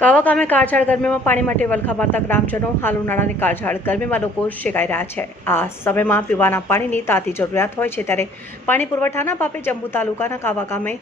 કાવા ગામે કાળઝાળ ગરમીમાં પાણી માટે વલખા મારતા ગ્રામજનો હાલ ઉનાળાની કાળઝાળ ગરમીમાં લોકો શેકાઈ રહ્યા છે. આ સમયમાં પીવાના પાણીની તાતી જરૂરિયાત હોય છે ત્યારે પાણી પુરવઠાના પાપે જંબુ તાલુકાના કાવા ગામે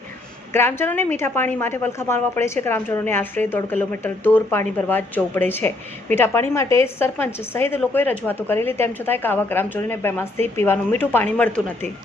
ગ્રામજનોને મીઠા પાણી માટે વલખા મારવા પડે છે. ગ્રામજનોને આશરે દોઢ કિલોમીટર દૂર પાણી ભરવા જવું પડે છે. મીઠા પાણી માટે સરપંચ સહિત લોકોએ રજૂઆતો કરેલી તેમ છતાંય કાવા ગ્રામજનોને બે માસથી પીવાનું મીઠું પાણી મળતું નથી.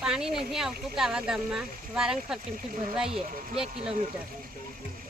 પાણી નથી આવતું કાવા ગામમાં વારંગ ખર્ચેથી ભરવાઈએ બે કિલોમીટર.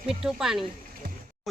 મીઠું પાણી.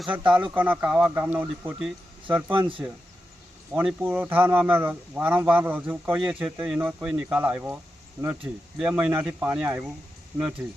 સર તાલુકાના કાવા ગામનો ડિપોટી સરપંચ છે. પાણી પુરવઠાનો અમે વારંવાર રજૂ કરીએ છીએ તો એનો કોઈ નિકાલ આવ્યો નથી. બે મહિનાથી પાણી આવ્યું નથી.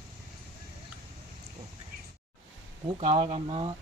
હું કાવા ગામમાં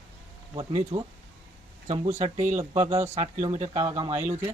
વતની છું. જંબુસરથી લગભગ સાત કિલોમીટર કાવા ગામ આવેલું છે.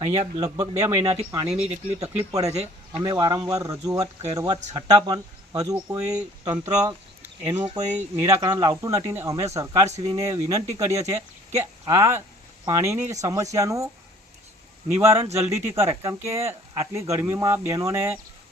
અહીંયા લગભગ બે મહિનાથી પાણીની જેટલી તકલીફ પડે છે. અમે વારંવાર રજૂઆત કરવા છતાં પણ હજુ કોઈ તંત્ર એનું કોઈ નિરાકરણ લાવતું નથી ને અમે સરકારશ્રીને વિનંતી કરીએ છીએ કે આ પાણીની સમસ્યાનું નિવારણ જલ્દીથી કરે. કેમ કે આટલી ગરમીમાં બહેનોને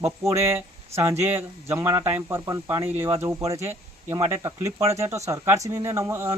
બપોરે, સાંજે જમવાના ટાઈમ પર પણ પાણી લેવા જવું પડે છે. એ માટે તકલીફ પડે છે. તો સરકારશ્રીને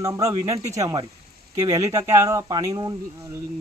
નમ્ર વિનંતી છે અમારી કે વહેલી તકે આ પાણીનું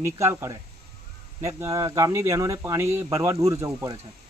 નિકાલ કરે. ને ગામની બહેનોને પાણી ભરવા દૂર જવું પડે છે.